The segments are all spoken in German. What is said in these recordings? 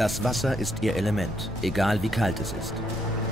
Das Wasser ist ihr Element, egal wie kalt es ist.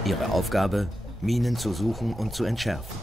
Ihre Aufgabe, Minen zu suchen und zu entschärfen.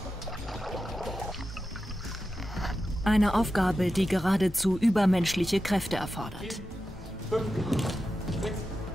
Eine Aufgabe, die geradezu übermenschliche Kräfte erfordert.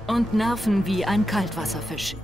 Und Nerven wie ein Kaltwasserfisch.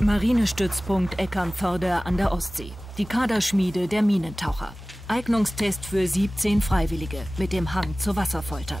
Marinestützpunkt Eckernförde an der Ostsee. Die Kaderschmiede der Minentaucher. Eignungstest für 17 Freiwillige mit dem Hang zur Wasserfolter.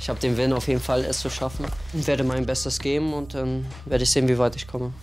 Ich habe den Willen auf jeden Fall, es zu schaffen. Ich werde mein Bestes geben und dann werde ich sehen, wie weit ich komme.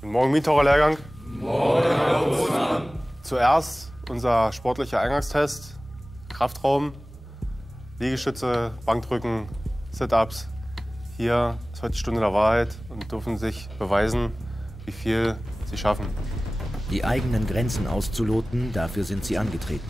Guten Morgen, Miettaucherlehrgang. Morgen, Herr Zuerst unser sportlicher Eingangstest. Kraftraum, Liegestütze, Bankdrücken, Sit-Ups. Hier ist heute die Stunde der Wahrheit und dürfen sich beweisen, wie viel sie schaffen. Die eigenen Grenzen auszuloten, dafür sind sie angetreten.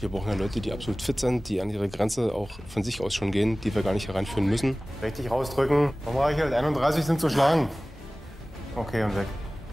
Wir brauchen ja Leute, die absolut fit sind, die an ihre Grenze auch von sich aus schon gehen, die wir gar nicht heranführen müssen. Richtig rausdrücken. Komm, Reichelt, 31 sind zu schlagen. Okay, und weg.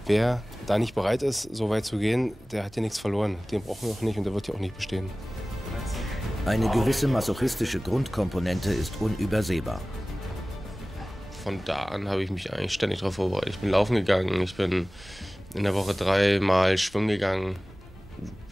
Wer da nicht bereit ist, so weit zu gehen, der hat hier nichts verloren. Den brauchen wir auch nicht und der wird hier auch nicht bestehen. Eine gewisse masochistische Grundkomponente ist unübersehbar. Von da an habe ich mich eigentlich ständig darauf vorbereitet. Ich bin laufen gegangen, ich bin in der Woche dreimal schwimmen gegangen,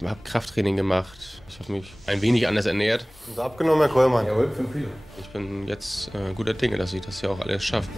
habe Krafttraining gemacht. Ich habe mich ein wenig anders ernährt. Sind Sie abgenommen, Herr Kollmann? Jawohl, 5 Kilo. Ich bin jetzt äh, guter Dinge, dass ich das ja auch alles schaffe.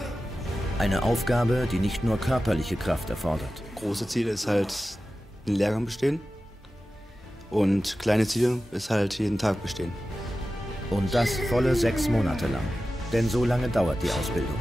Eine Aufgabe, die nicht nur körperliche Kraft erfordert. Große Ziele ist halt den Lehrgang bestehen und kleine Ziele ist halt jeden Tag bestehen. Und das volle sechs Monate lang. Denn so lange dauert die Ausbildung.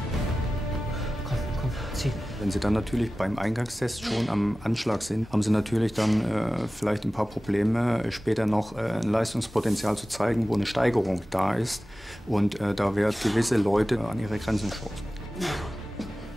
Wenn Sie dann natürlich beim Eingangstest schon am Anschlag sind, haben Sie natürlich dann äh, vielleicht ein paar Probleme, später noch äh, ein Leistungspotenzial zu zeigen, wo eine Steigerung da ist. Und äh, da werden gewisse Leute an ihre Grenzen stoßen.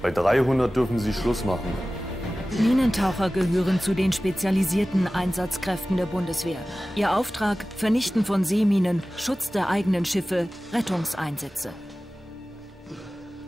Bei 300 dürfen Sie Schluss machen. Minentaucher gehören zu den spezialisierten Einsatzkräften der Bundeswehr. Ihr Auftrag: Vernichten von Seeminen, Schutz der eigenen Schiffe, Rettungseinsätze.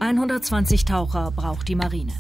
120 Taucher braucht die Marine.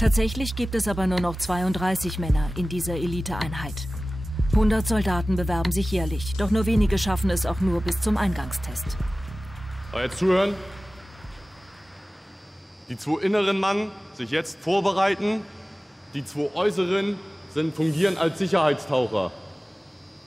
Tatsächlich gibt es aber nur noch 32 Männer in dieser Eliteeinheit. 100 Soldaten bewerben sich jährlich, doch nur wenige schaffen es auch nur bis zum Eingangstest. Euer Zuhören. Die zwei inneren Mann sich jetzt vorbereiten. Die zwei äußeren sind fungieren als Sicherheitstaucher.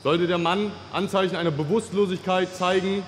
Sollte der Mann Anzeichen einer Bewusstlosigkeit zeigen,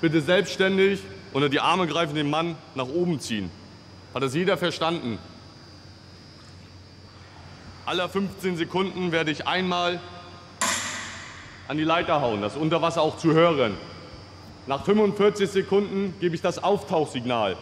bitte selbstständig unter die Arme greifen, den Mann nach oben ziehen. Hat das jeder verstanden? Aller 15 Sekunden werde ich einmal an die Leiter hauen, das unter Wasser auch zu hören. Nach 45 Sekunden gebe ich das Auftauchsignal.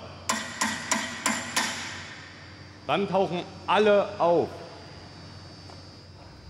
Dann tauchen alle auf.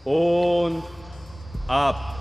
Und ab.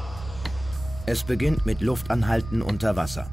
Es beginnt mit Luftanhalten unter Wasser.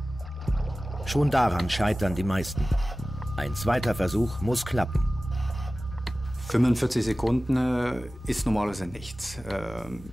Schon daran scheitern die meisten. Ein zweiter Versuch muss klappen. 45 Sekunden äh, ist normalerweise nichts. Ähm,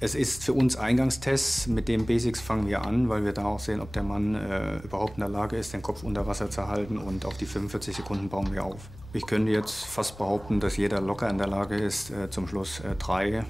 es ist für uns Eingangstests, mit dem Basics fangen wir an, weil wir da auch sehen, ob der Mann äh, überhaupt in der Lage ist, den Kopf unter Wasser zu halten und auf die 45 Sekunden bauen wir auf. Ich könnte jetzt fast behaupten, dass jeder locker in der Lage ist, äh, zum Schluss äh, drei, äh,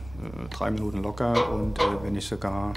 drei Minuten locker und äh, wenn nicht sogar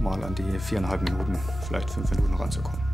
mal an die viereinhalb Minuten, vielleicht fünf Minuten ranzukommen.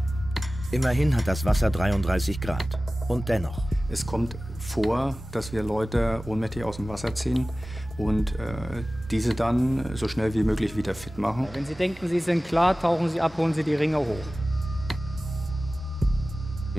Immerhin hat das Wasser 33 Grad. Und dennoch. Es kommt vor, dass wir Leute ohnmächtig aus dem Wasser ziehen und äh, diese dann so schnell wie möglich wieder fit machen. Wenn Sie denken, Sie sind klar, tauchen Sie ab, holen Sie die Ringe hoch.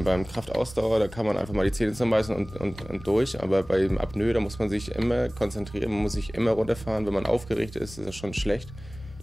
Beim Kraftausdauer, da kann man einfach mal die Zähne zusammenbeißen und, und, und durch. Aber beim Apnoe, da muss man sich immer konzentrieren, man muss sich immer runterfahren. Wenn man aufgeregt ist, ist das schon schlecht.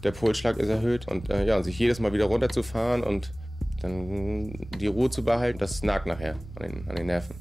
Der Pulsschlag ist erhöht und äh, ja, sich jedes Mal wieder runterzufahren und dann die Ruhe zu behalten, das nagt nachher an den, an den Nerven.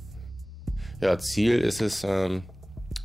Ja, Ziel ist es, ähm,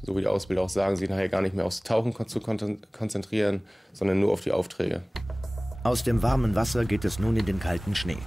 so wie die Ausbilder auch sagen, sich nachher gar nicht mehr aufs Tauchen zu konzentrieren, sondern nur auf die Aufträge. Aus dem warmen Wasser geht es nun in den kalten Schnee.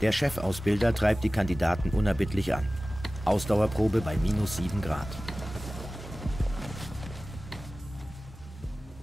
Der Chefausbilder treibt die Kandidaten unerbittlich an. Ausdauerprobe bei minus 7 Grad.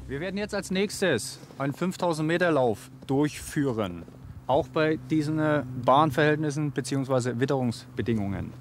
Wir werden jetzt als nächstes einen 5000 Meter Lauf durchführen. Auch bei diesen äh, Bahnverhältnissen bzw. Witterungsbedingungen.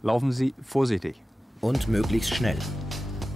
Laufen Sie vorsichtig. Und möglichst schnell.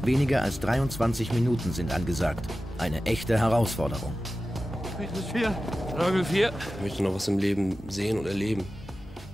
Weniger als 23 Minuten sind angesagt. Eine echte Herausforderung. Richtung 4, Nagel 4. Ich möchte noch was im Leben sehen und erleben.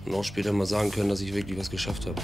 Und auch später mal sagen können, dass ich wirklich was geschafft habe.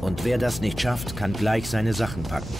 Und wer das nicht schafft, kann gleich seine Sachen packen.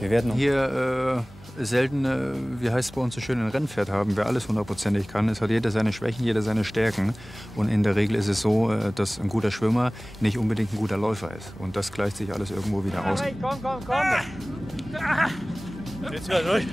Wir werden hier äh, selten, äh, wie heißt es bei uns so schön, ein Rennpferd haben, wer alles hundertprozentig kann. Es hat jeder seine Schwächen, jeder seine Stärken. Und in der Regel ist es so, äh, dass ein guter Schwimmer nicht unbedingt ein guter Läufer ist. Und das gleicht sich alles irgendwo wieder aus. Komm, komm, komm. Jetzt wieder durch.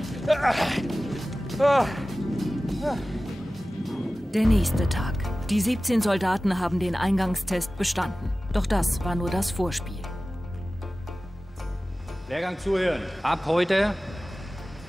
Der nächste Tag. Die 17 Soldaten haben den Eingangstest bestanden. Doch das war nur das Vorspiel. Lehrgang zuhören. Ab heute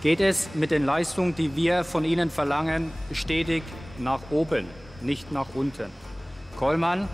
geht es mit den Leistungen, die wir von Ihnen verlangen, stetig nach oben, nicht nach unten. Kollmann,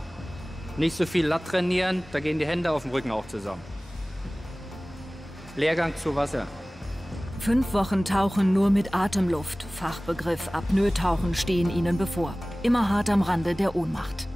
nicht so viel Latt trainieren, da gehen die Hände auf dem Rücken auch zusammen. Lehrgang zu Wasser. Fünf Wochen Tauchen nur mit Atemluft. Fachbegriff Apnoe-Tauchen stehen ihnen bevor. Immer hart am Rande der Ohnmacht.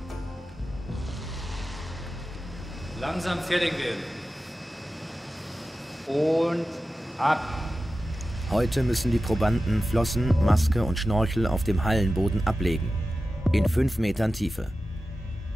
Langsam fertig werden. Und ab. Heute müssen die Probanden Flossen, Maske und Schnorchel auf dem Hallenboden ablegen. In fünf Metern Tiefe.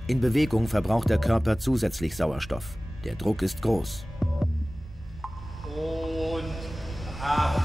In Bewegung verbraucht der Körper zusätzlich Sauerstoff. Der Druck ist groß. Und ab.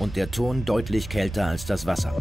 Und der Ton deutlich kälter als das Wasser.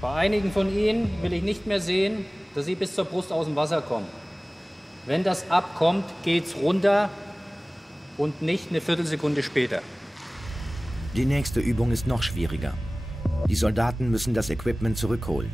Bei einigen von Ihnen will ich nicht mehr sehen, dass Sie bis zur Brust aus dem Wasser kommen. Wenn das abkommt, geht's runter und nicht eine Viertelsekunde später. Die nächste Übung ist noch schwieriger. Die Soldaten müssen das Equipment zurückholen.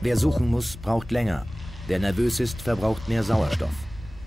Wer suchen muss, braucht länger. Wer nervös ist, verbraucht mehr Sauerstoff.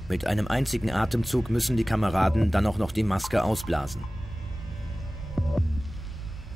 Mit einem einzigen Atemzug müssen die Kameraden dann auch noch die Maske ausblasen.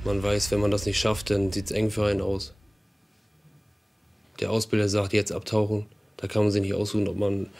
Man weiß, wenn man das nicht schafft, dann sieht es eng für einen aus. Der Ausbilder sagt, jetzt abtauchen. Da kann man sich nicht aussuchen, ob man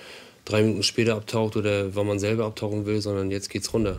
drei Minuten später abtaucht oder wann man selber abtauchen will, sondern jetzt geht's runter.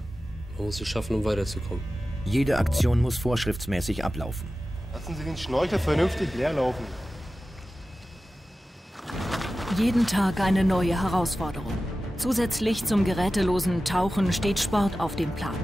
Man muss es schaffen, um weiterzukommen. Jede Aktion muss vorschriftsmäßig ablaufen. Lassen Sie den Schnorchel vernünftig leer laufen. Jeden Tag eine neue Herausforderung. Zusätzlich zum gerätelosen Tauchen steht Sport auf dem Plan.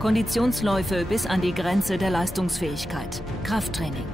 Konditionsläufe bis an die Grenze der Leistungsfähigkeit. Krafttraining.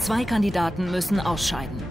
Zwei Kandidaten müssen ausscheiden.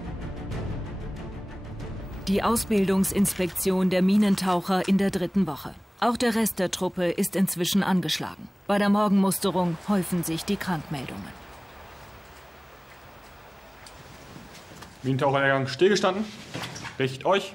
Die Ausbildungsinspektion der Minentaucher in der dritten Woche. Auch der Rest der Truppe ist inzwischen angeschlagen. Bei der Morgenmusterung häufen sich die Krankmeldungen. Minentaucherlehrgang stillgestanden. Richtet euch.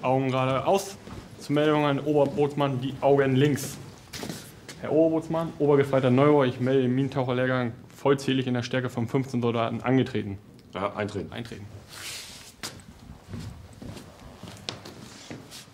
Augen geradeaus. Zur Meldung an Oberbootsmann die Augen links. Herr Oberbootsmann, Obergefreiter Neuer, ich melde den Minentaucherlehrgang vollzählig in der Stärke von 15 Soldaten angetreten. Ja, eintreten. Eintreten.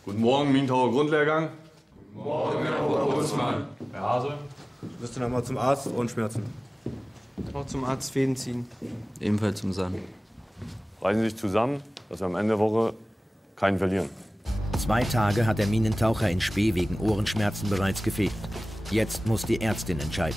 Guten Morgen, Minentaucher Grundlehrgang. Morgen, Herr Oberbootsmann. Herr Hase. Müsste noch mal zum Arzt und Schmerzen. Auch zum Arzt Fäden ziehen. Ebenfalls zum Sand. Reißen Sie sich zusammen, dass wir am Ende der Woche keinen verlieren. Zwei Tage hat der Minentaucher in Spee wegen Ohrenschmerzen bereits gefegt. Jetzt muss die Ärztin entscheiden.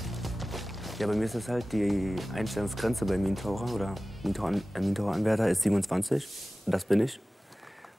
Ja, bei mir ist es halt die Einstellungsgrenze bei Minentaucher oder Minentaucher- äh, Minentaucheranwärter ist 27. Und das bin ich.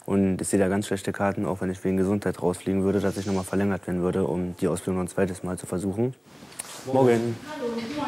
Und ich sehe da ganz schlechte Karten, auch wenn ich wegen Gesundheit rausfliegen würde, dass ich noch mal verlängert werden würde, um die Ausbildung noch ein zweites Mal zu versuchen. Morgen. Hallo, moin.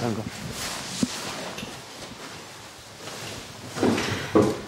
Danke.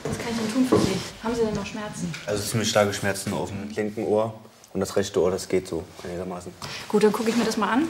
Was kann ich denn tun für Sie? Haben Sie denn noch Schmerzen? Also ziemlich starke Schmerzen auf dem linken Ohr und das rechte Ohr, das geht so einigermaßen. Gut, dann gucke ich mir das mal an.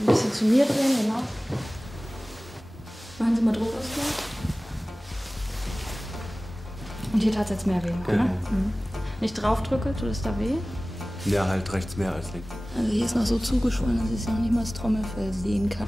Ein bisschen zu mir drehen, genau. Machen Sie mal Druck ausgehen. Und hier tat es jetzt mehr weh, oder? Genau. Mhm. Nicht draufdrücke, tut es da weh? Ja, halt rechts mehr als links. Also hier ist noch so zugeschwollen, dass ich noch nicht mal das Trommelfell sehen kann.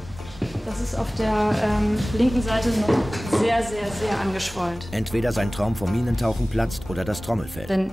Das ist auf der ähm, linken Seite noch sehr, sehr, sehr angeschwollen. Entweder sein Traum vom Minentauchen platzt oder das Trommelfell. Wenn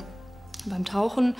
beim Tauchen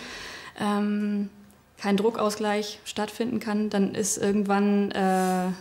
ähm, kein Druckausgleich stattfinden kann, dann ist irgendwann äh,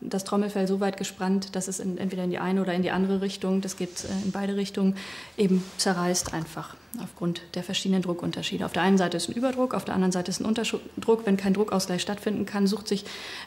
das Trommelfell so weit gespannt, dass es in, entweder in die eine oder in die andere Richtung, das geht äh, in beide Richtungen, eben zerreißt einfach aufgrund der verschiedenen Druckunterschiede. Auf der einen Seite ist ein Überdruck, auf der anderen Seite ist ein Unterdruck. Wenn kein Druckausgleich stattfinden kann, sucht sich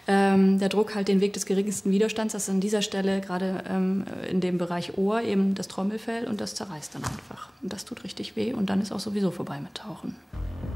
ähm, der Druck halt den Weg des geringsten Widerstands. Das ist an dieser Stelle gerade ähm, in dem Bereich Ohr eben das Trommelfell und das zerreißt dann einfach. Und das tut richtig weh und dann ist auch sowieso vorbei mit Tauchen.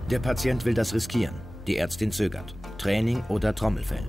Der Patient will das riskieren. Die Ärztin zögert. Training oder Trommelfell?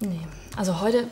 Nee, also heute.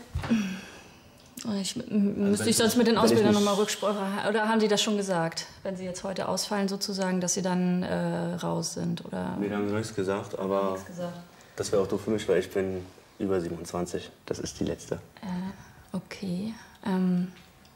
Ich, müsste ich sonst mit den Ausbildern nochmal Rücksprache Oder haben Sie das schon gesagt? Wenn Sie jetzt heute ausfallen, sozusagen, dass Sie dann äh, raus sind? Oder? Wir haben nichts gesagt, aber nichts gesagt. das wäre auch doof für mich, weil ich bin über 27. Das ist die letzte. Äh, okay. Ähm.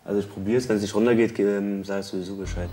Also ich probiere es, wenn es nicht runtergeht, ähm, sage ich sowieso Bescheid.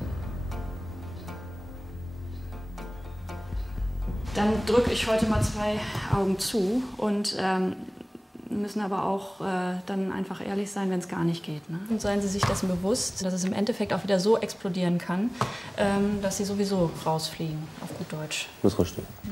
Dann drücke ich heute mal zwei Augen zu und ähm, müssen aber auch äh, dann einfach ehrlich sein, wenn es gar nicht geht. Ne? Und seien Sie sich dessen bewusst, dass es im Endeffekt auch wieder so explodieren kann, ähm, dass Sie sowieso rausfliegen, auf gut Deutsch. Muss richtig. Ja.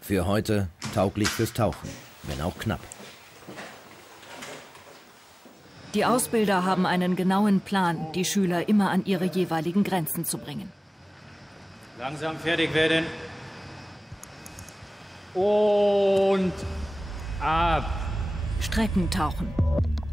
Für heute tauglich fürs Tauchen, wenn auch knapp. Die Ausbilder haben einen genauen Plan, die Schüler immer an ihre jeweiligen Grenzen zu bringen. Langsam fertig werden. Und ab. Streckentauchen.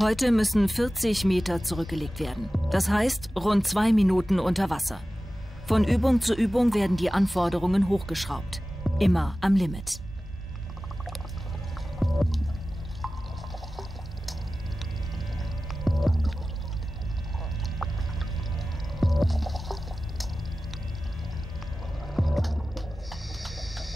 Heute müssen 40 Meter zurückgelegt werden. Das heißt, rund zwei Minuten unter Wasser. Von Übung zu Übung werden die Anforderungen hochgeschraubt. Immer am Limit.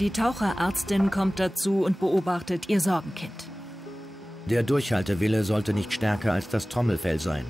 Die Taucherärztin kommt dazu und beobachtet ihr Sorgenkind. Der Durchhaltewille sollte nicht stärker als das Trommelfell sein.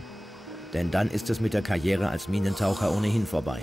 Denn dann ist es mit der Karriere als Minentaucher ohnehin vorbei.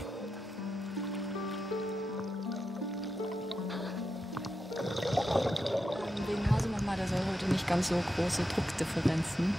Wegen Hase nochmal, der soll heute nicht ganz so große Druckdifferenzen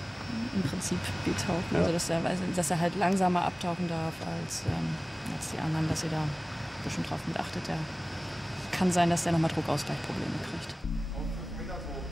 im Prinzip tauchen. Ja. Also dass er, dass er halt langsamer abtauchen darf als, ähm, als die anderen, dass sie da ein bisschen drauf mit achtet. Der kann sein, dass der nochmal Druckausgleichprobleme kriegt.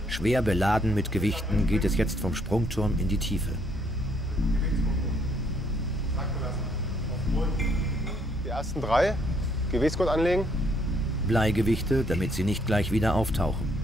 Schwer beladen mit Gewichten geht es jetzt vom Sprungturm in die Tiefe. Die ersten drei, Gewichtsgurt anlegen. Bleigewichte, damit sie nicht gleich wieder auftauchen.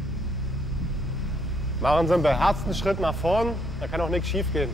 Machen Sie einen beherzten Schritt nach vorn, da kann auch nichts schief gehen.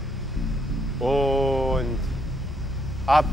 Und ab.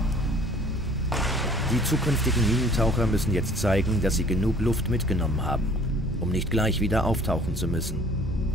Die zukünftigen Minentaucher müssen jetzt zeigen, dass sie genug Luft mitgenommen haben, um nicht gleich wieder auftauchen zu müssen.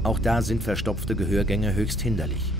Auch da sind verstopfte Gehörgänge höchst hinderlich.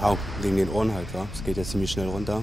Ja, wegen den Ohren halt, ja. Es geht jetzt ziemlich schnell runter.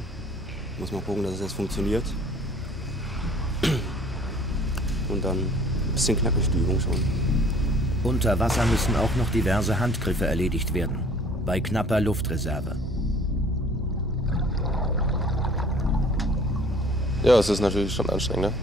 Muss man gucken, dass es jetzt funktioniert. Und dann ein bisschen knackig die Übung schon. Unter Wasser müssen auch noch diverse Handgriffe erledigt werden. Bei knapper Luftreserve. Ja, es ist natürlich schon anstrengend. Ne?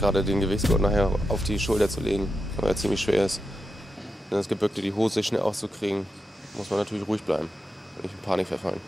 Gerade den Gewichtsgurt nachher auf die Schulter zu legen, weil er ziemlich schwer ist. Wenn das Gebückte die Hose schnell auszukriegen, muss man natürlich ruhig bleiben und nicht in Panik verfallen.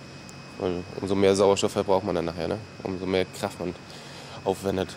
Weil umso mehr Sauerstoff verbraucht man dann nachher, ne? umso mehr Kraft man aufwendet.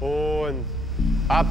Und ab.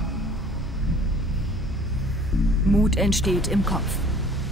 Mut entsteht im Kopf.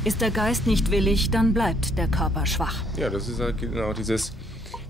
Ist der Geist nicht willig, dann bleibt der Körper schwach. Ja, das ist halt genau dieses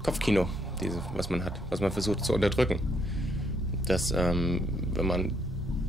Kopfkino, diese, was man hat, was man versucht zu unterdrücken. Dass, ähm, wenn man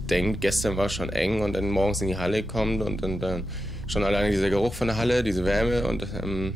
denkt, gestern war schon eng und dann morgens in die Halle kommt und dann, dann schon alleine dieser Geruch von der Halle, diese Wärme und ähm,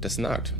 das nagt.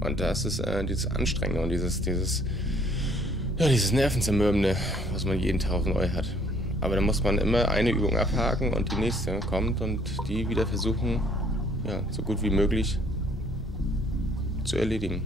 Und das ist äh, dieses Anstrengende und dieses, dieses, ja, dieses Nervenzermürbende, was man jeden Tag neu hat. Aber dann muss man immer eine Übung abhaken und die nächste kommt und die wieder versuchen, ja, so gut wie möglich zu erledigen.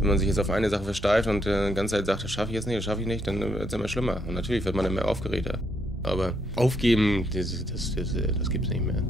Wenn man sich jetzt auf eine Sache versteift und äh, die ganze Zeit sagt, das schaffe ich jetzt nicht, das schaffe ich nicht, dann wird es immer schlimmer. Und natürlich wird man immer aufgeregter. Aber aufgeben, das, das, das, das gibt es nicht mehr.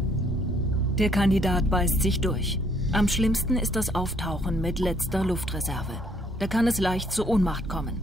Der Kandidat beißt sich durch. Am schlimmsten ist das Auftauchen mit letzter Luftreserve. Da kann es leicht zur Ohnmacht kommen.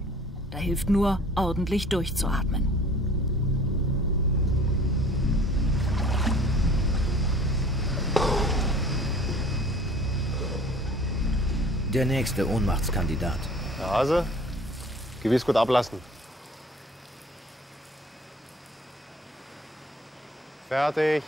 Da hilft nur, ordentlich durchzuatmen. Der nächste Ohnmachtskandidat. Herr Hase, Gewiss gut ablassen. Fertig.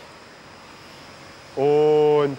Und.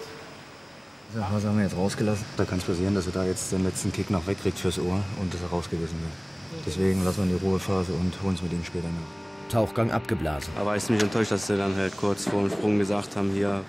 Das Hase haben wir jetzt rausgelassen. Da kann es passieren, dass er da jetzt den letzten Kick noch wegkriegt fürs Ohr und dass er rausgewiesen wird. Deswegen lassen wir die Ruhephase und holen es mit ihm später nach. Tauchgang abgeblasen. Aber ich bin mich enttäuscht, dass sie dann halt kurz vor dem Sprung gesagt haben, hier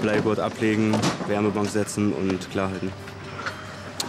Bleigurt ablegen, Wärmebank setzen und klar halten.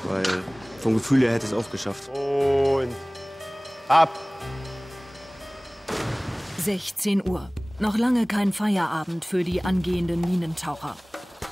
Weil vom Gefühl her hätte es auch geschafft. Und ab. 16 Uhr. Noch lange kein Feierabend für die angehenden Minentaucher.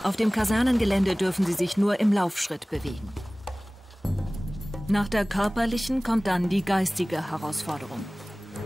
Auf dem Kasernengelände dürfen sie sich nur im Laufschritt bewegen. Nach der körperlichen kommt dann die geistige Herausforderung.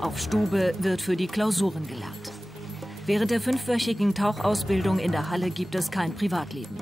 Auf Stube wird für die Klausuren gelernt. Während der fünfwöchigen Tauchausbildung in der Halle gibt es kein Privatleben.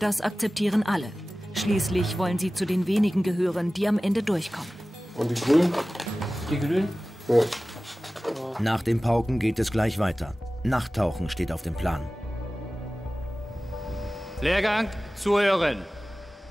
Das akzeptieren alle. Schließlich wollen sie zu den wenigen gehören, die am Ende durchkommen. Und die Grünen? Die Grünen? Ja. Nach dem Pauken geht es gleich weiter. Nachttauchen steht auf dem Plan. Lehrgang zuhören.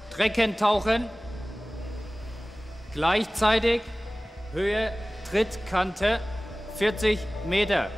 Treckentauchen. Gleichzeitig Höhe Trittkante 40 Meter.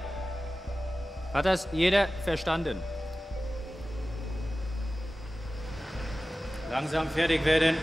Hat das jeder verstanden? Langsam fertig werden.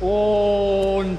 Und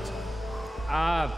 ab.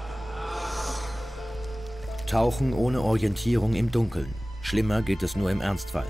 Tauchen ohne Orientierung im Dunkeln. Schlimmer geht es nur im Ernstfall.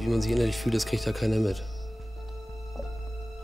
Wie man sich innerlich fühlt, das kriegt da keiner mit.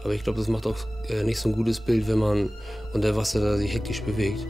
Aber ich glaube, das macht auch äh, nicht so ein gutes Bild, wenn man unter Wasser da sich hektisch bewegt.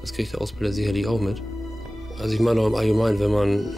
Das kriegt der Ausbilder sicherlich auch mit. Also ich meine auch im Allgemeinen, wenn man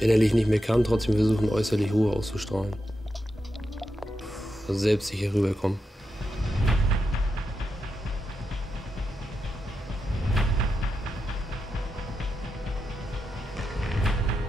innerlich nicht mehr kann, trotzdem versuchen, äußerlich Ruhe auszustrahlen. Also selbstsicher rüberkommen.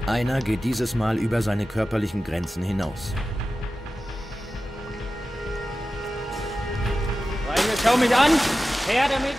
Einer geht dieses Mal über seine körperlichen Grenzen hinaus. Freunde, schau mich an. Her damit.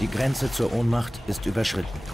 Die Grenze zur Ohnmacht ist überschritten.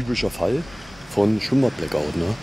Typischer Fall von Schwimmer-Blackout. Ne?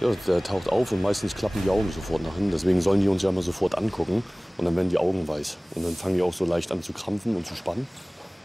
Ja, der taucht auf und meistens klappen die Augen sofort nach hinten. Deswegen sollen die uns ja mal sofort angucken und dann werden die Augen weiß. Und dann fangen die auch so leicht an zu krampfen und zu spannen.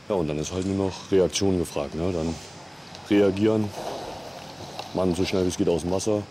Ja, und dann ist halt nur noch Reaktion gefragt. Ne? Dann reagieren, man so schnell wie es geht aus dem Wasser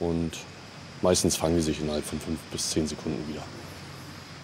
und meistens fangen die sich innerhalb von fünf bis zehn Sekunden wieder.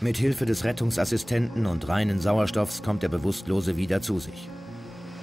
Mit Hilfe des Rettungsassistenten und reinen Sauerstoffs kommt der Bewusstlose wieder zu sich.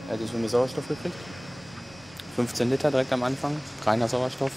Er hat die Schwimme Sauerstoff gekriegt. 15 Liter direkt am Anfang, reiner Sauerstoff.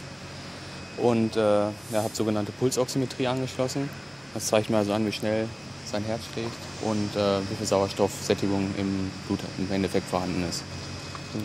Und äh, er hat sogenannte Pulsoximetrie angeschlossen. Das zeigt mir also an, wie schnell sein Herz schlägt und äh, wie viel Sauerstoffsättigung im Blut im Endeffekt vorhanden ist.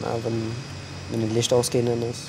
Na, wenn, wenn ein Licht ausgehen dann ist,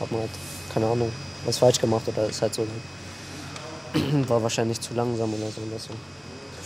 hat man halt, keine Ahnung, was falsch gemacht oder ist halt so. War wahrscheinlich zu langsam oder so. Oder so.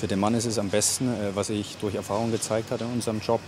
Für den Mann ist es am besten, äh, was sich durch Erfahrung gezeigt hat in unserem Job,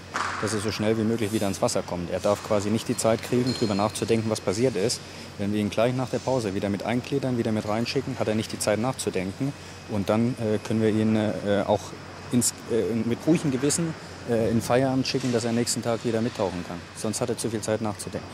dass er so schnell wie möglich wieder ins Wasser kommt. Er darf quasi nicht die Zeit kriegen, darüber nachzudenken, was passiert ist. Wenn wir ihn gleich nach der Pause wieder mit einkledern, wieder mit reinschicken, hat er nicht die Zeit nachzudenken. Und dann äh, können wir ihn äh, auch ins, mit ruhigem Gewissen in Feierabend schicken, dass er am nächsten Tag wieder mittauchen kann. Sonst hat er zu viel Zeit nachzudenken.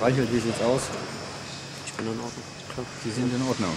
Reichelt, wie sieht's aus? Ich bin in Ordnung, klar. Sie sind in Ordnung.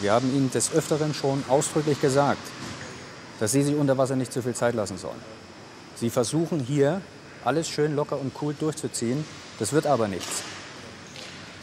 Wir haben Ihnen des Öfteren schon ausdrücklich gesagt, dass Sie sich unter Wasser nicht zu viel Zeit lassen sollen. Sie versuchen hier alles schön locker und cool durchzuziehen. Das wird aber nichts.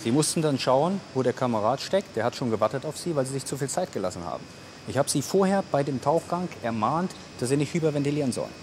Sie mussten dann schauen, wo der Kamerad steckt. Der hat schon gewartet auf Sie, weil Sie sich zu viel Zeit gelassen haben. Ich habe Sie vorher bei dem Tauchgang ermahnt, dass Sie nicht hyperventilieren sollen.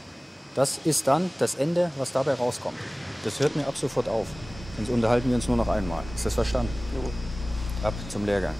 Das ist dann das Ende, was dabei rauskommt. Das hört mir ab sofort auf. Sonst unterhalten wir uns nur noch einmal. Ist das verstanden? Jo. Ab zum Lehrgang.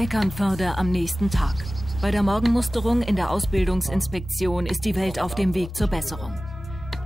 Eckernförde am nächsten Tag. Bei der Morgenmusterung in der Ausbildungsinspektion ist die Welt auf dem Weg zur Besserung.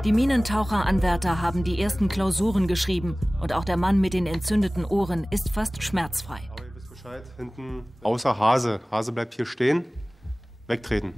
Die Minentaucheranwärter haben die ersten Klausuren geschrieben und auch der Mann mit den entzündeten Ohren ist fast schmerzfrei. Aber ihr wisst Bescheid, hinten außer Hase. Hase bleibt hier stehen. Wegtreten.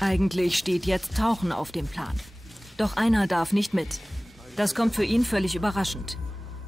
Eigentlich steht jetzt Tauchen auf dem Plan. Doch einer darf nicht mit. Das kommt für ihn völlig überraschend.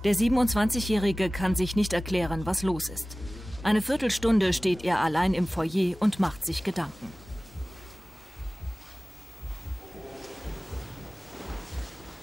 Der 27-Jährige kann sich nicht erklären, was los ist. Eine Viertelstunde steht er allein im Foyer und macht sich Gedanken.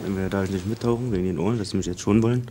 Entweder darf ich nicht mittauchen wegen den Ohren, dass sie mich jetzt schon wollen,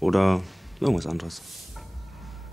oder irgendwas anderes.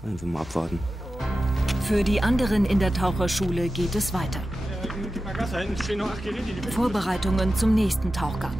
Einfach mal abwarten. Für die anderen in der Taucherschule geht es weiter. Vorbereitungen zum nächsten Tauchgang.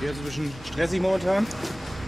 Hier ist ein bisschen stressig momentan,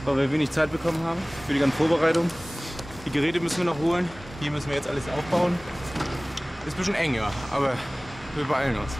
weil wir wenig Zeit bekommen haben für die ganze Vorbereitung. Die Geräte müssen wir noch holen. Hier müssen wir jetzt alles aufbauen. Ist ein bisschen eng, ja, aber wir beeilen uns.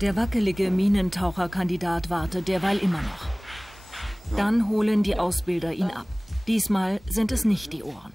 Der wackelige Minentaucherkandidat wartet derweil immer noch. Dann holen die Ausbilder ihn ab. Diesmal sind es nicht die Ohren.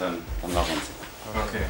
Dann, dann nach uns. Okay.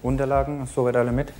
Unterlagen, soweit alle mit?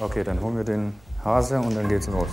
Okay, dann holen wir den Hase und dann geht's los.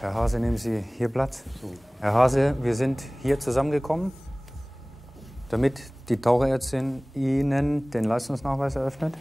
Herr Hase, nehmen Sie hier Platz. Herr Hase, wir sind hier zusammengekommen, damit die Taucherärztin Ihnen den Leistungsnachweis eröffnet.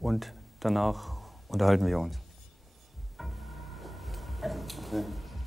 Und danach unterhalten wir uns.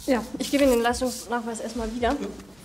Ja, ich gebe Ihnen den Leistungsnachweis erstmal wieder.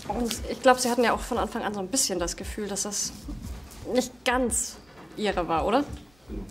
Und ich glaube, Sie hatten ja auch von Anfang an so ein bisschen das Gefühl, dass das nicht ganz Ihre war, oder?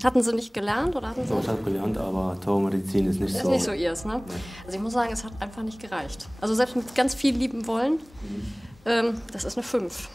Hatten Sie nicht gelernt oder hatten Sie? So, ich habe gelernt, aber Tauchermedizin ist nicht ist so. nicht so Ihres, ne? Also ich muss sagen, es hat einfach nicht gereicht. Also selbst mit ganz viel lieben wollen, ähm, das ist eine 5.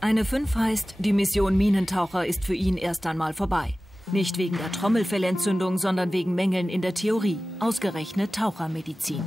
Eine 5 heißt, die Mission Minentaucher ist für ihn erst einmal vorbei. Nicht wegen der Trommelfellentzündung, sondern wegen Mängeln in der Theorie. Ausgerechnet Tauchermedizin.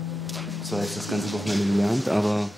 So jetzt das ganze Wochenende gelernt, aber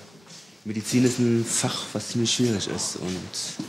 Medizin ist ein Fach, was ziemlich schwierig ist. Und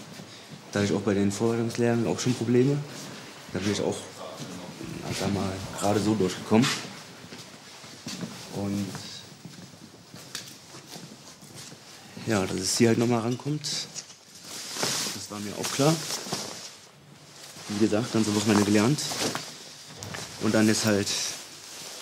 da ich auch bei den Vorbereitungslehrern auch schon Probleme. Da bin ich auch, na, sag mal, gerade so durchgekommen. Und ja, dass es hier halt nochmal rankommt, das war mir auch klar. Wie gesagt, dann so Wochenende gelernt. Und dann ist halt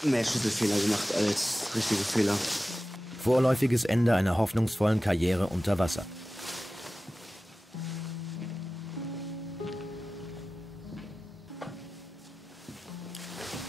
mehr Schlüsselfehler gemacht als richtige Fehler. Vorläufiges Ende einer hoffnungsvollen Karriere unter Wasser.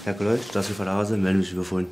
Herr Koloi, Staatsschiffer der Hase, melde mich überfallen.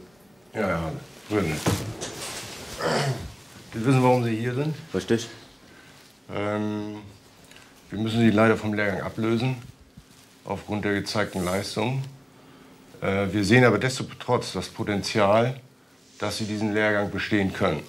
Ja, ja, drin. Sie wissen, warum Sie hier sind? Richtig. Ähm, wir müssen Sie leider vom Lehrgang ablösen, aufgrund der gezeigten Leistung. Äh, wir sehen aber destotrotz das Potenzial, dass Sie diesen Lehrgang bestehen können.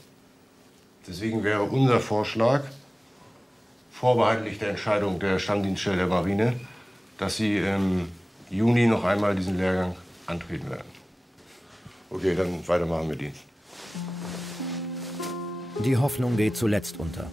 Deswegen wäre unser Vorschlag, vorbehaltlich der Entscheidung der Stammdienststelle der Marine, dass Sie im Juni noch einmal diesen Lehrgang antreten werden. Okay, dann weitermachen mit Dienst. Die Hoffnung geht zuletzt unter.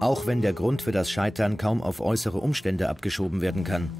Auch wenn der Grund für das Scheitern kaum auf äußere Umstände abgeschoben werden kann,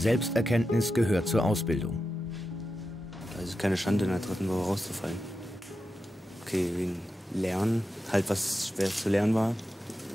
Selbsterkenntnis gehört zur Ausbildung. Es ist keine Schande, in der dritten Woche rauszufallen. Okay, wegen Lernen, halt was schwer zu lernen war,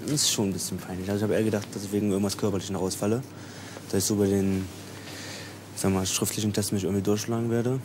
ist schon ein bisschen peinlich. Also ich habe eher gedacht, dass ich wegen irgendwas Körperlichen rausfalle. Dass ich so bei den sag mal, schriftlichen Tests mich irgendwie durchschlagen werde.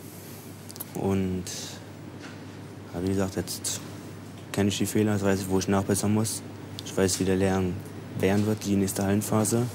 Und ja, wie gesagt, jetzt kenne ich die Fehler, jetzt weiß ich, wo ich nachbessern muss. Ich weiß, wie der Lernen werden wird, die nächste Hallenphase,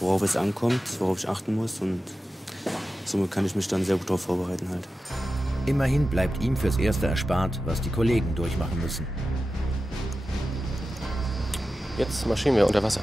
worauf es ankommt, worauf ich achten muss. Und somit kann ich mich dann sehr gut darauf vorbereiten halt. Immerhin bleibt ihm fürs Erste erspart, was die Kollegen durchmachen müssen. Jetzt marschieren wir unter Wasser.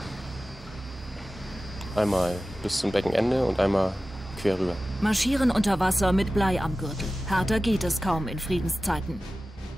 Einmal bis zum Beckenende und einmal quer rüber. Marschieren unter Wasser mit Blei am Gürtel. Härter geht es kaum in Friedenszeiten.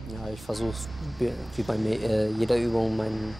Ja, ich versuche wie bei mir, äh, jeder Übung mein,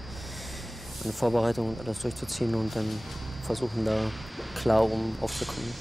meine Vorbereitung und alles durchzuziehen und dann versuchen da klar um aufzukommen.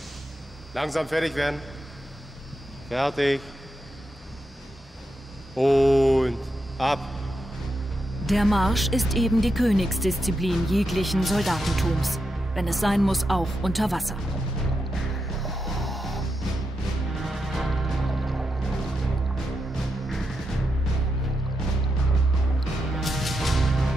Langsam fertig werden. Fertig. Und ab. Der Marsch ist eben die Königsdisziplin jeglichen Soldatentums. Wenn es sein muss, auch unter Wasser.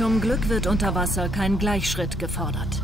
Zum Glück wird unter Wasser kein Gleichschritt gefordert.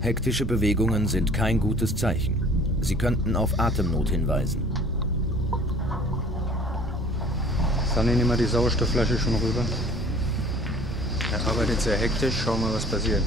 Hektische Bewegungen sind kein gutes Zeichen. Sie könnten auf Atemnot hinweisen. Sanni, nimm mal die Sauerstoffflasche schon rüber. Er arbeitet sehr hektisch. Schau mal, was passiert.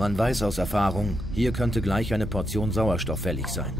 Man weiß aus Erfahrung, hier könnte gleich eine Portion Sauerstoff fällig sein.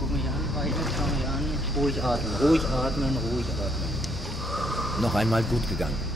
Guck mich an, weiter, schau mich an. Ruhig atmen, ruhig atmen, ruhig atmen. Noch einmal gut gegangen.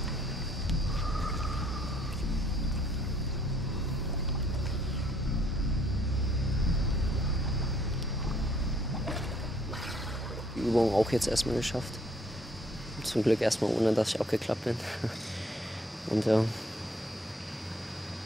Übung auch jetzt erstmal geschafft. Zum Glück erstmal ohne, dass ich abgeklappt bin. Und ja,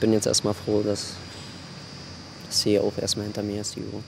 bin jetzt erstmal froh, dass das hier auch erstmal hinter mir ist, die Übung.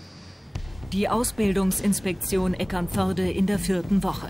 Die Ausbildungsinspektion Eckernförde in der vierten Woche.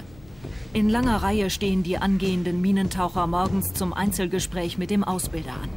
In langer Reihe stehen die angehenden Minentaucher morgens zum Einzelgespräch mit dem Ausbilder an.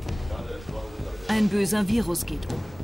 Ein böser Virus geht um.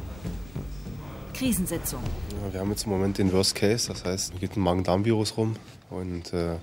Krisensitzung. Ja, wir haben jetzt im Moment den Worst Case, das heißt, es geht ein Magen-Darm-Virus rum und äh,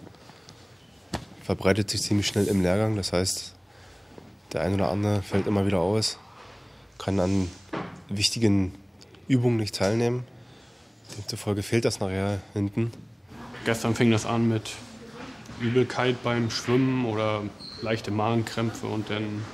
verbreitet sich ziemlich schnell im Lehrgang. Das heißt, der ein oder andere fällt immer wieder aus, kann an wichtigen Übungen nicht teilnehmen. Demzufolge fehlt das nachher hinten. Gestern fing das an mit Übelkeit beim Schwimmen oder leichte Magenkrämpfe und dann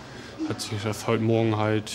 hat sich das heute Morgen halt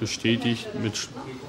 bestätigt mit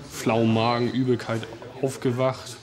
flauem Magen, Übelkeit aufgewacht.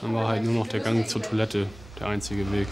Dann war halt nur noch der Gang zur Toilette der einzige Weg.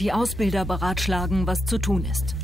Die Ausbilder beratschlagen, was zu tun ist.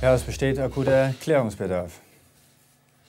Ja, es besteht akuter Klärungsbedarf.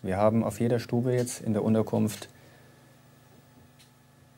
Wir haben auf jeder Stube jetzt in der Unterkunft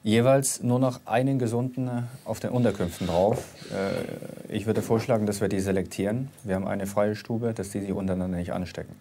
jeweils nur noch einen Gesunden auf den Unterkünften drauf. Äh, Ich würde vorschlagen, dass wir die selektieren. Wir haben eine freie Stube, dass die sich untereinander nicht anstecken.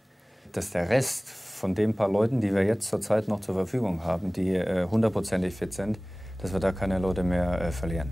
Dass der Rest von den paar Leuten, die wir jetzt zurzeit noch zur Verfügung haben, die äh, hundertprozentig fit sind, dass wir da keine Leute mehr äh, verlieren.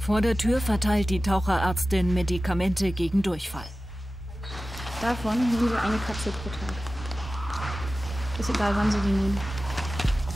Vor der Tür verteilt die Taucherärztin Medikamente gegen Durchfall. Davon nehmen Sie eine Kapsel pro Tag. Ist egal, wann Sie die nehmen.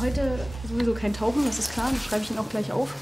Heute sowieso kein Tauchen, das ist klar, das schreibe ich Ihnen auch gleich auf.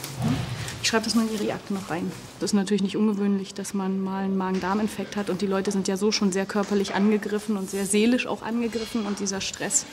Ich schreibe das nur in Ihre Akte noch rein. Das ist natürlich nicht ungewöhnlich, dass man mal einen Magen-Darm-Infekt hat und die Leute sind ja so schon sehr körperlich angegriffen und sehr seelisch auch angegriffen und dieser Stress,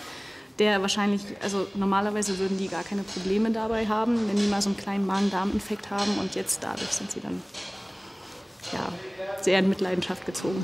der wahrscheinlich, also normalerweise würden die gar keine Probleme dabei haben, wenn die mal so einen kleinen Magen-Darm-Infekt haben und jetzt dadurch sind sie dann ja, sehr in Mitleidenschaft gezogen.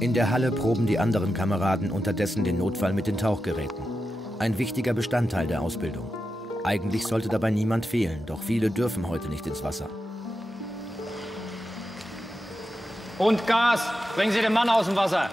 In der Halle proben die anderen Kameraden unterdessen den Notfall mit den Tauchgeräten. Ein wichtiger Bestandteil der Ausbildung. Eigentlich sollte dabei niemand fehlen, doch viele dürfen heute nicht ins Wasser. Und Gas! Bringen Sie den Mann aus dem Wasser!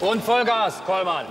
Und Vollgas, Kollmann!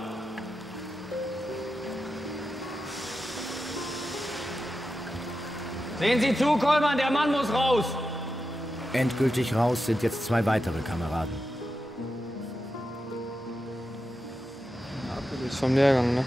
Sehen Sie zu, Kollmann, der Mann muss raus! Endgültig raus sind jetzt zwei weitere Kameraden. Abgelöst vom Lehrgang, ne?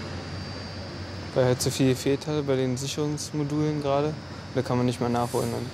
Weil halt so viel gefehlt hatte bei den Sicherungsmodulen gerade. Da kann man nicht mehr nachholen und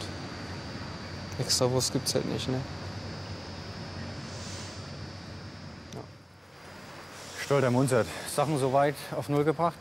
extra Wurst gibt's halt nicht, ne? Stolter Munzert, Sachen soweit auf Null gebracht?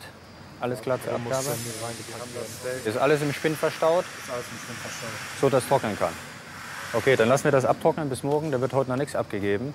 Alles klar zur Abgabe? Ist alles im Spind verstaut? Ist alles im Spind verstaut. So, dass es trocknen kann. Okay, dann lassen wir das abtrocknen bis morgen. Da wird heute noch nichts abgegeben.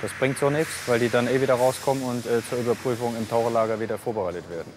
Das bringt so nichts, weil die dann eh wieder rauskommen und äh, zur Überprüfung im Taucherlager wieder vorbereitet werden.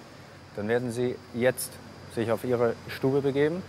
Dann werden Sie jetzt sich auf Ihre Stube begeben.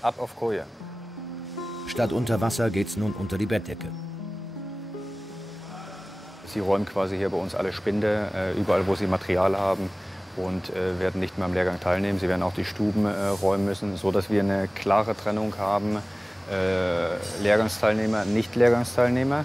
Ab auf Koje. Statt unter Wasser geht's nun unter die Bettdecke. Sie räumen quasi hier bei uns alle Spinde, äh, überall wo Sie Material haben und äh, werden nicht mehr am Lehrgang teilnehmen. Sie werden auch die Stuben äh, räumen müssen, so dass wir eine klare Trennung haben. Äh, Lehrgangsteilnehmer, Nicht-Lehrgangsteilnehmer.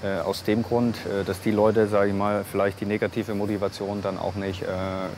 Äh, aus dem Grund, äh, dass die Leute, sage ich mal, vielleicht die negative Motivation dann auch nicht äh,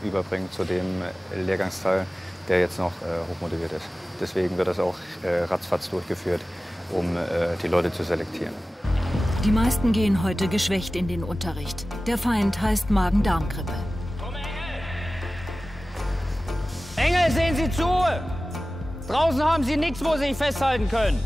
überbringen zu dem Lehrgangsteil, der jetzt noch äh, hochmotiviert ist. Deswegen wird das auch äh, ratzfatz durchgeführt, um äh, die Leute zu selektieren. Die meisten gehen heute geschwächt in den Unterricht. Der Feind heißt Magen-Darm-Grippe. Engel, sehen Sie zu! Draußen haben Sie nichts, wo Sie sich festhalten können.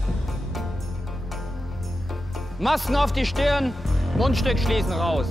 Masken auf die Stirn, Mundstück schließen raus.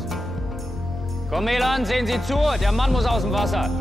Komm, Melan, sehen Sie zu, der Mann muss aus dem Wasser.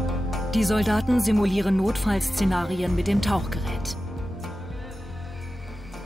Die Soldaten simulieren Notfallszenarien mit dem Tauchgerät.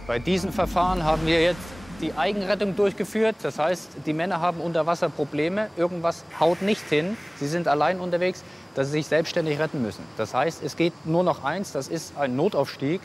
Bei diesem Verfahren haben wir jetzt die Eigenrettung durchgeführt. Das heißt, die Männer haben unter Wasser Probleme. Irgendwas haut nicht hin. Sie sind allein unterwegs, dass sie sich selbstständig retten müssen. Das heißt, es geht nur noch eins, das ist ein Notaufstieg.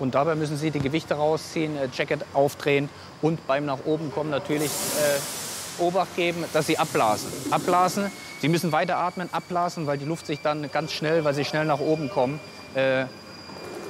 Und dabei müssen sie die Gewichte rausziehen, äh, Jacket aufdrehen und beim nach oben kommen natürlich äh, Obacht geben, dass sie abblasen. Abblasen, sie müssen weiter atmen, abblasen, weil die Luft sich dann ganz schnell, weil sie schnell nach oben kommen, äh,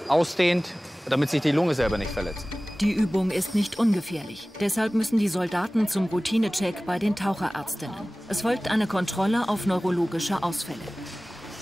ausdehnt, damit sich die Lunge selber nicht verletzt. Die Übung ist nicht ungefährlich. Deshalb müssen die Soldaten zum Routinecheck bei den Taucherärztinnen. Es folgt eine Kontrolle auf neurologische Ausfälle.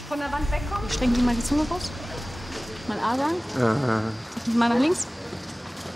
Von der Wand wegkommen? Strecken Sie mal die Zunge raus. Mal A sagen. Mal nach links.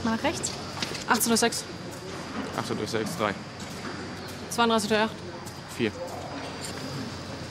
Mal nach rechts. 18 durch 6. 8 durch 6, 3, 32 durch 8. 4.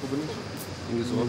Wo bin ich? Linke Ohr.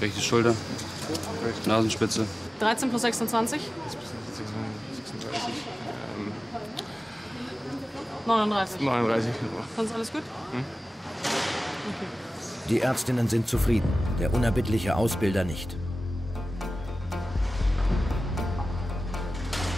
Rechte Schulter. Nasenspitze. 13 plus 26. 36, ähm, 39. 39. Sonst alles gut? Die Ärztinnen sind zufrieden, der unerbittliche Ausbilder nicht.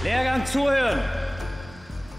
Lehrgang zuhören.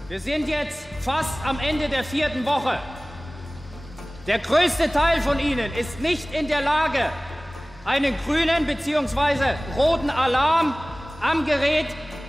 Wir sind jetzt fast am Ende der vierten Woche. Der größte Teil von Ihnen ist nicht in der Lage, einen grünen bzw. roten Alarm am Gerät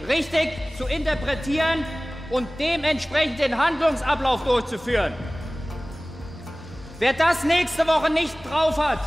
richtig zu interpretieren und dementsprechend den Handlungsablauf durchzuführen. Wer das nächste Woche nicht drauf hat,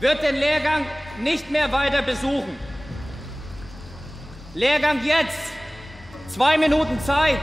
wird den Lehrgang nicht mehr weiter besuchen. Lehrgang jetzt. Zwei Minuten Zeit.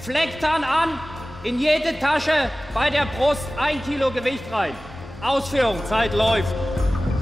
Flecktarn an, in jede Tasche bei der Brust ein Kilo Gewicht rein. Ausführung, Zeit läuft.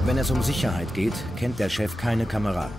Wenn es um Sicherheit geht, kennt der Chef keine Kameraden.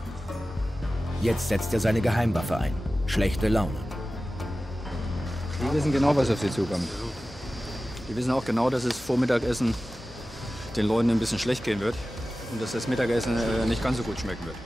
Jetzt setzt er seine Geheimwaffe ein. Schlechte Laune. Die wissen genau, was auf sie zukommt. Die wissen auch genau, dass es vor Mittagessen den Leuten ein bisschen schlecht gehen wird und dass das Mittagessen äh, nicht ganz so gut schmecken wird.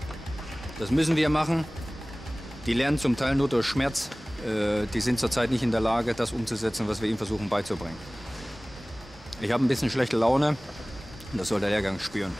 Das müssen wir machen. Die lernen zum Teil nur durch Schmerz. Äh, die sind zurzeit nicht in der Lage, das umzusetzen, was wir ihnen versuchen beizubringen. Ich habe ein bisschen schlechte Laune das soll der Lehrgang spüren.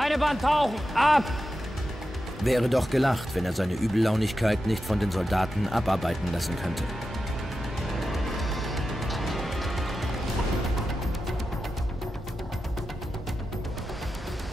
Eine Bahn tauchen, ab! Wäre doch gelacht, wenn er seine Übellaunigkeit nicht von den Soldaten abarbeiten lassen könnte.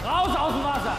Raus aus dem Wasser!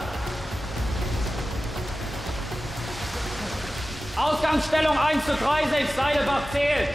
Ausgangsstellung 1 zu 30, Seilbach zählt.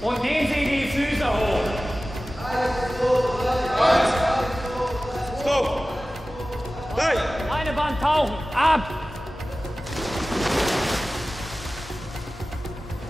Und nehmen Sie die Füße hoch. Stop! Drei! Eine Bahn tauchen, ab!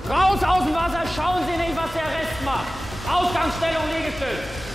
Raus aus dem Wasser, schauen Sie nicht, was der Rest macht. Ausgangsstellung Liegestütz.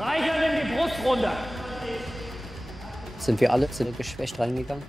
Reichel nimm die Brust runter. Sind wir alle sind geschwächt reingegangen.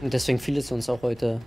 Und deswegen fiel es uns auch heute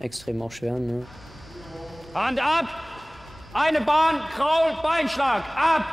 extrem auch schwer. Ne? Hand ab! Eine Bahn, Kraul, Beinschlag, ab!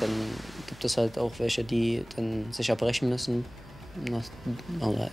Dann gibt es halt auch welche, die dann sich abbrechen müssen nach,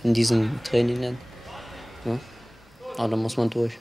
in diesen Trainingen. Ja? Aber da muss man durch.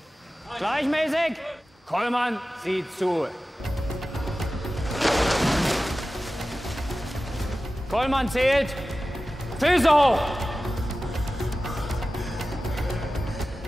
Gleichmäßig! Kollmann, sieh zu. Kollmann zählt. Füße hoch!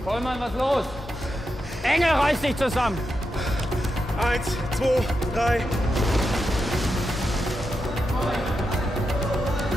Kollmann, was los? Engel, reiß dich zusammen! Eins, zwei, drei.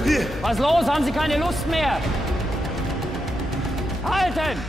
Vier. Was los? Haben Sie keine Lust mehr? Halten!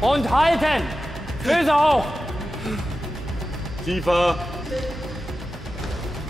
Und halten! Füße hoch! Tiefer.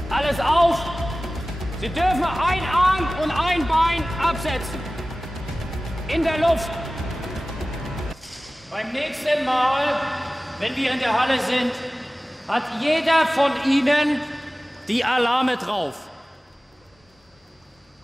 Alles auf! Sie dürfen ein Arm und ein Bein absetzen. In der Luft. Beim nächsten Mal, wenn wir in der Halle sind, hat jeder von Ihnen die Alarme drauf.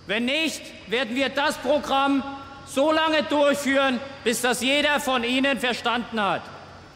Wenn nicht, werden wir das Programm so lange durchführen, bis das jeder von Ihnen verstanden hat.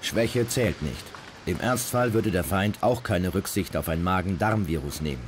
Schwäche zählt nicht. Im Ernstfall würde der Feind auch keine Rücksicht auf ein Magen-Darm-Virus nehmen.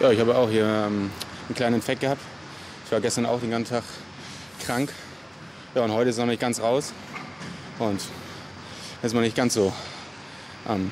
Ja, ich habe auch hier ähm, einen kleinen Infekt gehabt. Ich war gestern auch den ganzen Tag krank. Ja, und heute ist noch nicht ganz raus. Und ist man nicht ganz so am,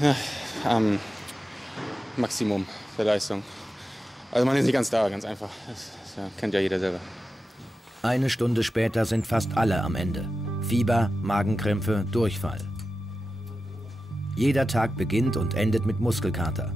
ja, am Maximum der Leistung. Also man ist nicht ganz da, ganz einfach. Das, das ja, kennt ja jeder selber. Eine Stunde später sind fast alle am Ende. Fieber, Magenkrämpfe, Durchfall. Jeder Tag beginnt und endet mit Muskelkater.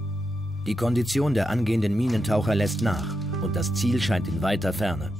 Die Kondition der angehenden Minentaucher lässt nach und das Ziel scheint in weiter Ferne.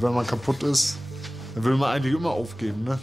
Wenn man kaputt ist, dann will man eigentlich immer aufgeben, ne?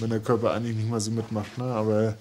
wenn der Körper eigentlich nicht mehr so mitmacht. Ne? Aber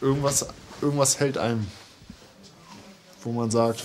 irgendwas, irgendwas hält einem, wo man sagt,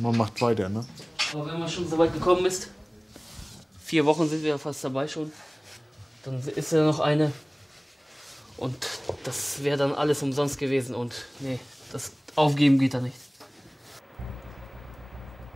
man macht weiter. Ne? Aber wenn man schon so weit gekommen ist, vier Wochen sind wir ja fast dabei schon, dann ist ja noch eine. Und das wäre dann alles umsonst gewesen. Und nee, das Aufgeben geht da nicht.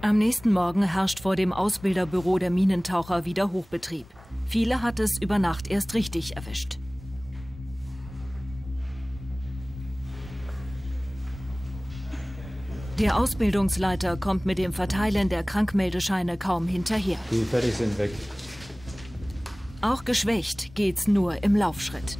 Am nächsten Morgen herrscht vor dem Ausbilderbüro der Minentaucher wieder Hochbetrieb. Viele hat es über Nacht erst richtig erwischt. Der Ausbildungsleiter kommt mit dem Verteilen der Krankmeldescheine kaum hinterher. Die fertig sind weg. Auch geschwächt geht's nur im Laufschritt.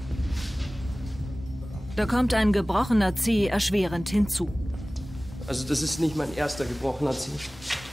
Da kommt ein gebrochener Zeh erschwerend hinzu. Also das ist nicht mein erster gebrochener Zeh.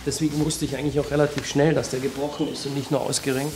Deswegen wusste ich eigentlich auch relativ schnell, dass der gebrochen ist und nicht nur ausgerenkt.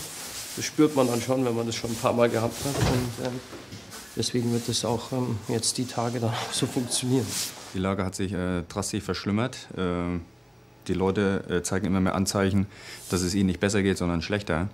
Das spürt man dann schon, wenn man das schon ein paar Mal gehabt hat. Und ähm, deswegen wird das auch ähm, jetzt die Tage dann so funktionieren. Die Lage hat sich äh, drastisch verschlimmert. Äh, die Leute äh, zeigen immer mehr Anzeichen, dass es ihnen nicht besser geht, sondern schlechter.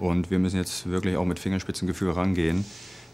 Und wir müssen jetzt wirklich auch mit Fingerspitzengefühl rangehen,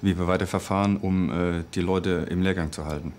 wie wir weiter verfahren, um äh, die Leute im Lehrgang zu halten.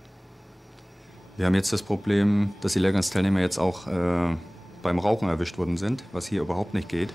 Wir haben jetzt das Problem, dass die Lehrgangsteilnehmer jetzt auch äh, beim Rauchen erwischt worden sind, was hier überhaupt nicht geht.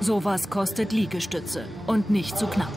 Sowas kostet Liegestütze und nicht zu knapp.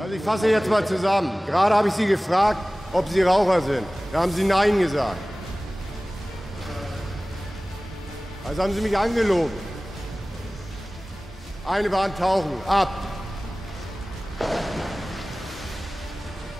Also ich fasse jetzt mal zusammen. Gerade habe ich Sie gefragt, ob Sie Raucher sind. Da haben Sie Nein gesagt. Also haben Sie mich angelogen. Eine Bahn tauchen, ab.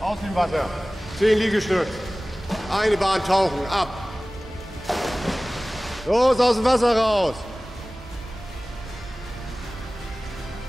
Aus dem Wasser. Zehn Liegestütz. Eine Bahn tauchen, ab. Los, aus dem Wasser raus.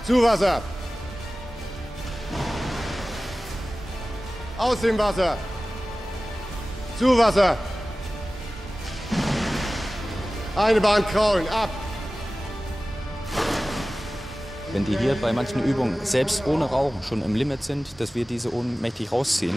Zu Wasser. Aus dem Wasser. Zu Wasser. Eine Bahn kraulen, ab. Wenn die hier bei manchen Übungen selbst ohne Rauchen schon im Limit sind, dass wir diese ohnmächtig rausziehen,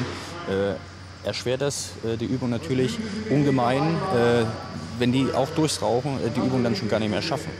äh, erschwert das äh, die Übung natürlich ungemein, äh, wenn die auch durchs Rauchen äh, die Übung dann schon gar nicht mehr schaffen.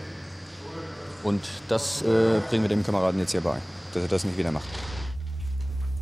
Und das äh, bringen wir dem Kameraden jetzt hier bei, dass er das nicht wieder macht.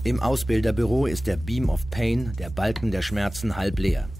Im Ausbilderbüro ist der Beam of Pain, der Balken der Schmerzen, halb leer.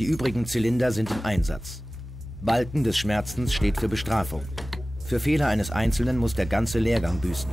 Die übrigen Zylinder sind im Einsatz. Balken des Schmerzens steht für Bestrafung. Für Fehler eines Einzelnen muss der ganze Lehrgang büßen.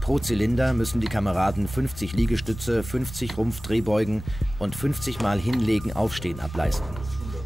Pro Zylinder müssen die Kameraden 50 Liegestütze, 50 Rumpfdrehbeugen und 50 Mal Hinlegen, Aufstehen ableisten.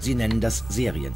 Sie nennen das Serien.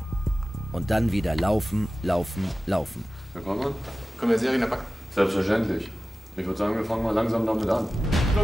Und dann wieder laufen, laufen, laufen. Herr Kollmann? Können wir Serien erpacken? Selbstverständlich. Ich würde sagen, wir fangen mal langsam damit an.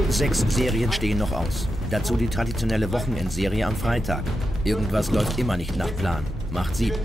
Sechs Serien stehen noch aus. Dazu die traditionelle Wochenendserie am Freitag. Irgendwas läuft immer nicht nach Plan. Macht sieben.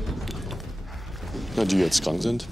Na, die jetzt krank sind,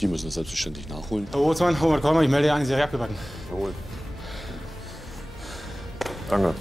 die müssen das selbstverständlich nachholen. Herr Bootsmann, Robert Kollmann, ich melde eine Serie abgebacken. Jawohl. Danke.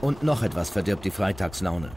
Und noch etwas verdirbt die Freitagslaune.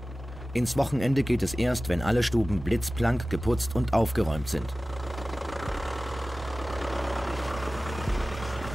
Ins Wochenende geht es erst, wenn alle Stuben blitzblank geputzt und aufgeräumt sind.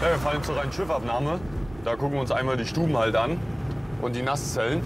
Ja, wir fahren jetzt zur reinen Schiffabnahme. Da gucken wir uns einmal die Stuben halt an und die Nasszellen.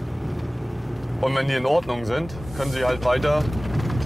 Und wenn die in Ordnung sind, können sie halt weiter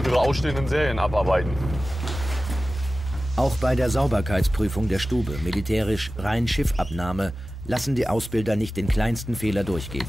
ihre ausstehenden Serien abarbeiten. Auch bei der Sauberkeitsprüfung der Stube, militärisch rein Schiffabnahme, lassen die Ausbilder nicht den kleinsten Fehler durchgehen.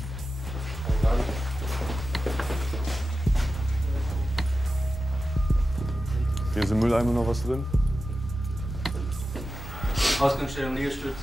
Hier ist im Mülleimer noch was drin. Ausgangsstellung Liegestütz.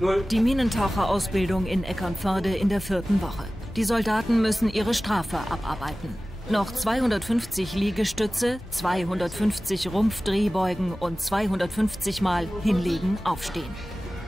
Null. Die Minentaucherausbildung in Eckernförde in der vierten Woche. Die Soldaten müssen ihre Strafe abarbeiten. Noch 250 Liegestütze, 250 Rumpfdrehbeugen und 250 Mal hinlegen, aufstehen.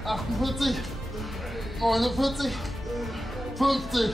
48, 49, 50.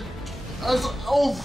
Also auf!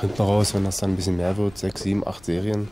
Hinten raus, wenn das dann ein bisschen mehr wird, sechs, sieben, acht Serien,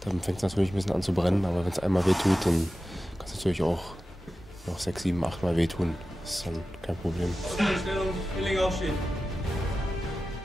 dann fängt es natürlich ein bisschen an zu brennen. Aber wenn es einmal wehtut, dann kann es natürlich auch noch sechs, sieben, acht Mal wehtun. Das ist dann kein Problem. Hinlegen, aufstehen.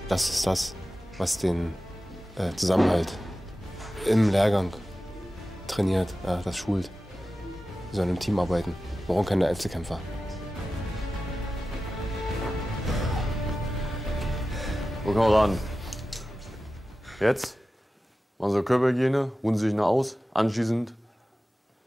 Das ist das, was den äh, Zusammenhalt im Lehrgang trainiert, ja, das schult. Wir sollen im Team arbeiten. Warum keine Einzelkämpfer? Wo kommen wir ran? Jetzt machen Sie Körperhygiene, ruhen Sie sich noch aus. Anschließend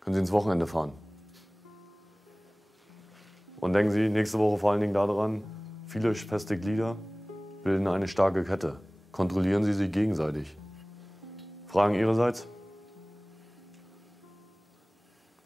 können Sie ins Wochenende fahren. Und denken Sie nächste Woche vor allen Dingen daran, viele feste Glieder bilden eine starke Kette. Kontrollieren Sie sich gegenseitig. Fragen Ihrerseits?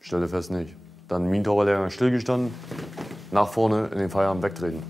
Stelle fest nicht. Dann Minentaucherlehrgang stillgestanden, nach vorne in den Feierabend wegtreten.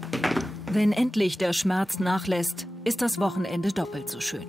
Wenn endlich der Schmerz nachlässt, ist das Wochenende doppelt so schön.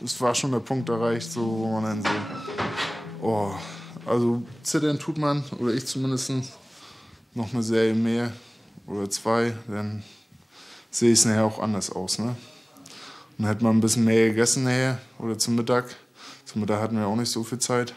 Das war schon der Punkt erreicht, so, wo man dann so, oh, also zittern tut man, oder ich zumindest, noch eine Serie mehr oder zwei, dann sehe ich es nachher auch anders aus. Ne? Und hätte man ein bisschen mehr gegessen nachher oder zum Mittag. Zum Mittag hatten wir auch nicht so viel Zeit.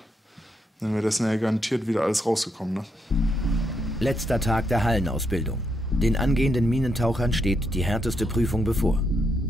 Dann wäre das nachher garantiert wieder alles rausgekommen. Ne? Letzter Tag der Hallenausbildung. Den angehenden Minentauchern steht die härteste Prüfung bevor.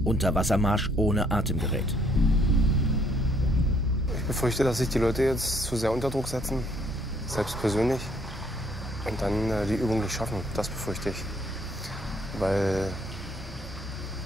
Unterwassermarsch ohne Atemgerät. Ich befürchte, dass sich die Leute jetzt zu sehr unter Druck setzen, selbst persönlich, und dann äh, die Übung nicht schaffen. Das befürchte ich. Weil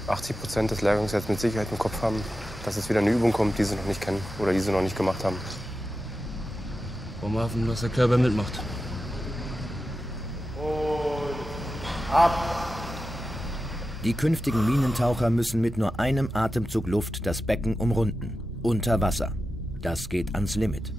80 Prozent des Lehrgangs jetzt mit Sicherheit im Kopf haben, dass jetzt wieder eine Übung kommt, die sie noch nicht kennen oder die sie noch nicht gemacht haben. Wollen wir hoffen, dass der Körper mitmacht. Ab! Die künftigen Minentaucher müssen mit nur einem Atemzug Luft das Becken umrunden. Unter Wasser. Das geht ans Limit.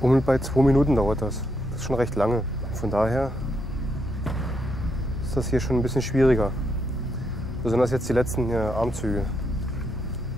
Um und bei zwei Minuten dauert das. Das ist schon recht lange. Von daher das hier schon ein bisschen schwieriger. Besonders jetzt die letzten hier Armzüge.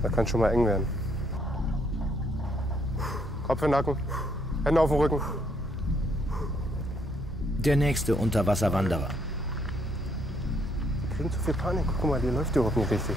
Da kann es schon mal eng werden. Kopf in den Nacken, Hände auf den Rücken. Der nächste Unterwasserwanderer. Die kriegen zu viel Panik. Guck mal, die läuft überhaupt nicht richtig.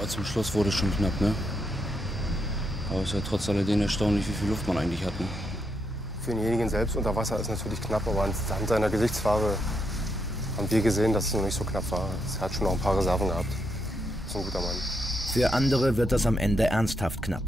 Ja, zum Schluss wurde es schon knapp, ne? Aber es ist ja trotz alledem erstaunlich, wie viel Luft man eigentlich hat. Ne? Für denjenigen selbst unter Wasser ist natürlich knapp, aber anhand seiner Gesichtsfarbe haben wir gesehen, dass es noch nicht so knapp war. Er hat schon noch ein paar Reserven gehabt. Ist ein guter Mann. Für andere wird das am Ende ernsthaft knapp.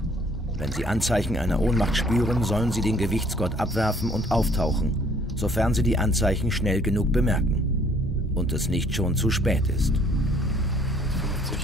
Wenn sie Anzeichen einer Ohnmacht spüren, sollen sie den Gewichtsgott abwerfen und auftauchen, sofern sie die Anzeichen schnell genug bemerken. Und es nicht schon zu spät ist.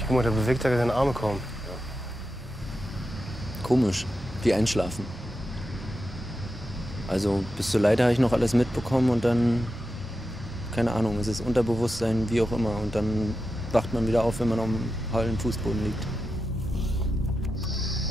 Guck mal, der bewegt ja seine Arme kaum. Komisch, wie einschlafen. Also bis zur Leiter habe ich noch alles mitbekommen und dann, keine Ahnung, es ist Unterbewusstsein, wie auch immer. Und dann wacht man wieder auf, wenn man am halben Fußboden liegt.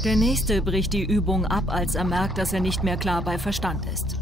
Der nächste bricht die Übung ab, als er merkt, dass er nicht mehr klar bei Verstand ist.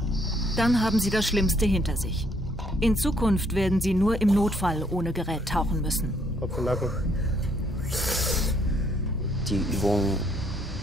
Dann haben sie das Schlimmste hinter sich. In Zukunft werden sie nur im Notfall ohne Gerät tauchen müssen. Kopf und Nacken. Die Übung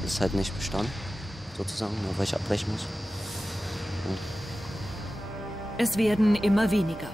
ist halt nicht bestanden, sozusagen, weil ich abbrechen muss. Es werden immer weniger.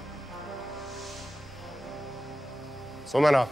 So, Männer.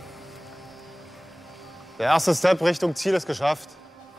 Der erste Step Richtung Ziel ist geschafft.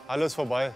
Alles vorbei.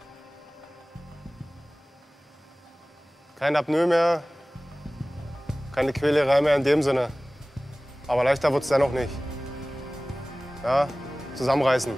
Kein Apnoe mehr, keine Quälerei mehr in dem Sinne. Aber leichter wird es dennoch nicht. Ja, zusammenreißen.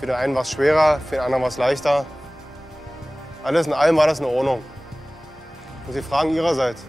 Für den einen war es schwerer, für den anderen war es leichter. Alles in allem war das in Ordnung. Und Sie fragen Ihrerseits.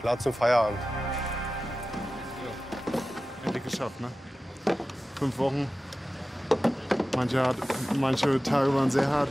Klar zum Feierabend. Endlich geschafft, ne? Fünf Wochen. Manche, hart, manche Tage waren sehr hart.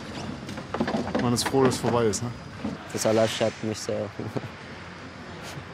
Man ist froh, dass es vorbei ist, ne? Das erleichtert mich sehr.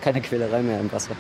Keine Quälerei mehr im Wasser.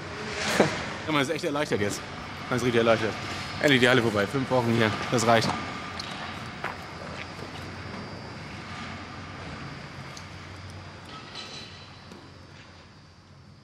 Ja, man ist echt erleichtert jetzt. Man ist richtig erleichtert. Endlich die Halle vorbei. Fünf Wochen hier. Das reicht.